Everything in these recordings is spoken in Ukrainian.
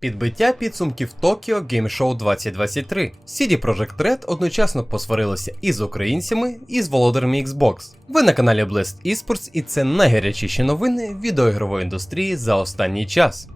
Підбиття підсумків Токіо Game Show 2023. CD Projekt Red одночасно посварилися і з українцями, і з володарями Xbox. Ви на каналі Blast Esports і це найгарячіші новини відеоігрової індустрії за останній час.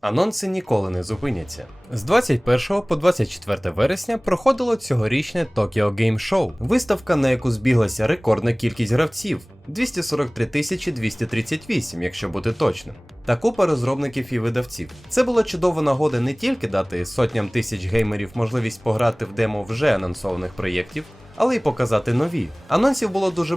Анонси ніколи не зупиняться. З 21 по 24 вересня проходило цьогорічне Tokyo Game Show, виставка, на яку збіглася рекордна кількість гравців 243 238, якщо бути точним. Та купа розробників і видавців. Це була чудова нагода не тільки дати сотням тисяч геймерів можливість пограти в демо вже анонсованих проєктів, але й показати нові. Анонсів було дуже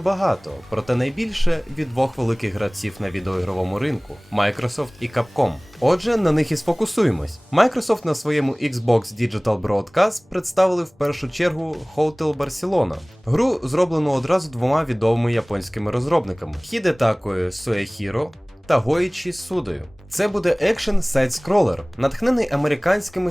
багато, проте найбільше від двох великих гравців на відеоігровому ринку Microsoft і Capcom. Отже, на них і сфокусуємось. Microsoft на своєму Xbox Digital Broadcast представили в першу чергу Hotel Barcelona. Гру зроблену одразу двома відомими японськими розробниками Хідетакою Суехіро та Гоїчі Судою. Це буде екшен сайт-скролер, натхнений американськими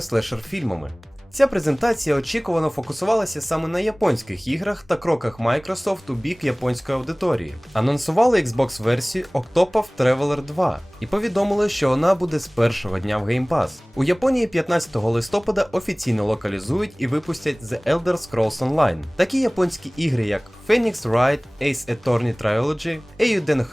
слешер-фільмами. Ця презентація очікувано фокусувалася саме на японських іграх та кроках Microsoft у бік японської аудиторії. Анонсували Xbox версію Octopath Traveler 2 і повідомили, що вона буде з першого дня в Game Pass. У Японії 15 листопада офіційно локалізують і випустять The Elder Scrolls Online. Такі японські ігри, як Phoenix Wright, Ace Attorney Trilogy, Eiyuden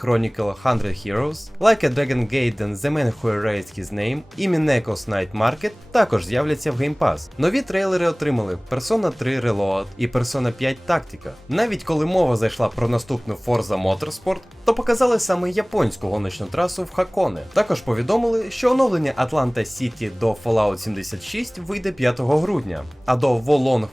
Chronicle 100 Heroes, Like a Dragon Gaiden The Man Who Erased His Name і Mineko's Night Market також з'являться в Game Pass. Нові трейлери отримали Persona 3 Reload і Persona 5 Tactica. Навіть коли мова зайшла про наступну Forza Motorsport, то показали саме японську гоночну трасу в Хаконе. Також повідомили, що оновлення Atlanta City до Fallout 76 вийде 5 грудня, а до Wolong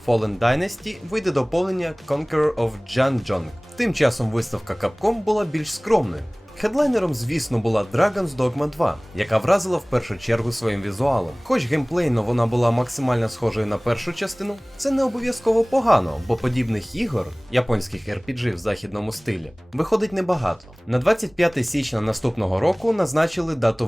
Fallen Dynasty вийде доповнення Conqueror of Janjong. Тим часом виставка Capcom була більш скромною. Хедлайнером, звісно, була Dragon's Dogma 2, яка вразила в першу чергу своїм візуалом. Хоч геймплейно вона була максимально схожою на першу частину, це не обов'язково погано, бо подібних ігор, японських RPG в західному стилі, виходить небагато. На 25 січня наступного року назначили дату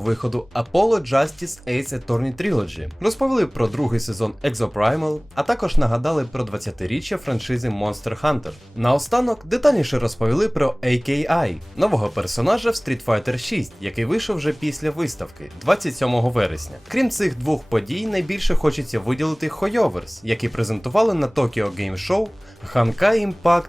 виходу Apollo Justice Ace Attorney Trilogy, розповіли про другий сезон Exoprimal, а також нагадали про 20-річчя франшизи Monster Hunter. Наостанок детальніше розповіли про AKI, нового персонажа в Street Fighter 6, який вийшов вже після виставки 27 вересня. Крім цих двох подій, найбільше хочеться виділити Hoyoverse, який презентували на Tokyo Game Show Hankai Impact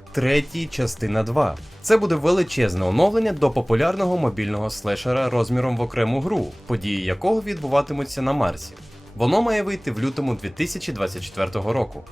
3 частина 2. Це буде величезне оновлення до популярного мобільного слешера розміром в окрему гру, події якого відбуватимуться на Марсі. Воно має вийти в лютому 2024 року.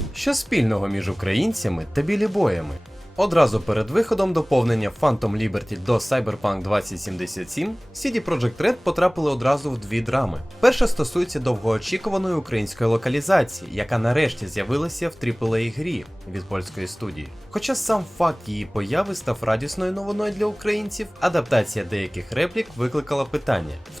Що спільного між українцями та білібоями? Одразу перед виходом доповнення Phantom Liberty до Cyberpunk 2077 CD Projekt Red потрапили одразу в дві драми. Перша стосується довгоочікуваної української локалізації, яка нарешті з'явилася в aaa грі від польської студії. Хоча сам факт її появи став радісною новиною для українців, адаптація деяких реплік викликала питання, в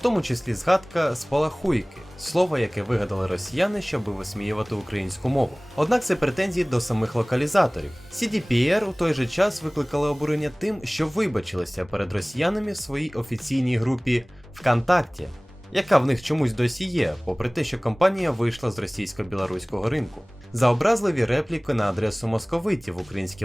тому числі згадка спалахуйки. Слово, яке вигадали росіяни, щоб висміювати українську мову. Однак це претензії до самих локалізаторів. CDPR у той же час викликали обурення тим, що вибачилися перед росіянами в своїй офіційній групі ВКонтакті, яка в них чомусь досі є, попри те, що компанія вийшла з російсько-білоруського ринку. За образливі репліки на адресу московитів в українській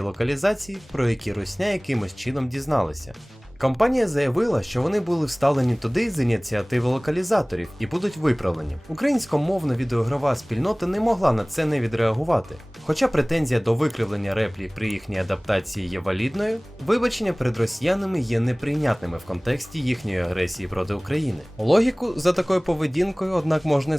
локалізації, про які русня якимось чином дізналися. Компанія заявила, що вони були вставлені туди з ініціативи локалізаторів і будуть виправлені. Українськомовна відеогрова спільнота не могла на це не відреагувати. Хоча претензія до викривлення реплі при їхній адаптації є валідною, вибачення перед росіянами є неприйнятними в контексті їхньої агресії проти України. Логіку за такою поведінкою, однак, можна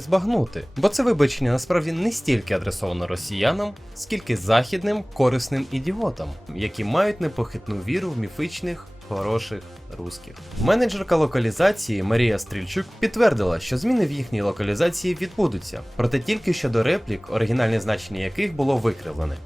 збагнути, бо це вибачення насправді не стільки адресовано росіянам, скільки західним корисним ідіотам, які мають непохитну віру в міфічних хороших русських. Менеджерка локалізації Марія Стрільчук підтвердила, що зміни в їхній локалізації відбудуться, проте тільки щодо реплік, оригінальне значення яких було викривлене.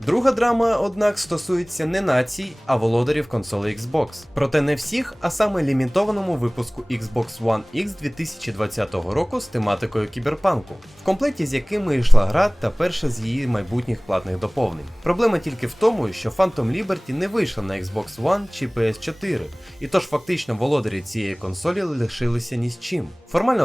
Друга драма, однак, стосується не націй, а володарів консолей Xbox. Проте не всіх, а саме лімітованому випуску Xbox One X 2020 року з тематикою кіберпанку, в комплекті з якими йшла гра та перша з її майбутніх платних доповнень. Проблема тільки в тому, що Phantom Liberty не вийшла на Xbox One чи PS4, і тож фактично володарі цієї консолі лишилися ні з чим. Формально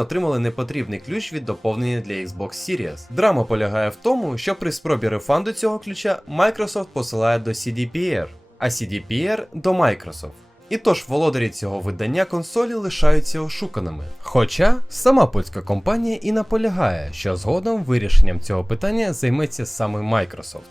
отримали непотрібний ключ від доповнення для Xbox Series. Драма полягає в тому, що при спробі рефанду цього ключа Microsoft посилає до CDPR, а CDPR до Microsoft. І тож володарі цього видання консолі лишаються ошуканими. Хоча сама польська компанія і наполягає, що згодом вирішенням цього питання займеться саме Microsoft.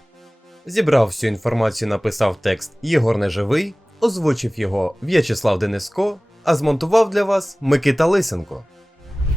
Зібрав всю інформацію, написав текст Єгор Неживий, озвучив його В'ячеслав Дениско, а змонтував для вас Микита Лисенко.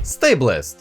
Stay blessed!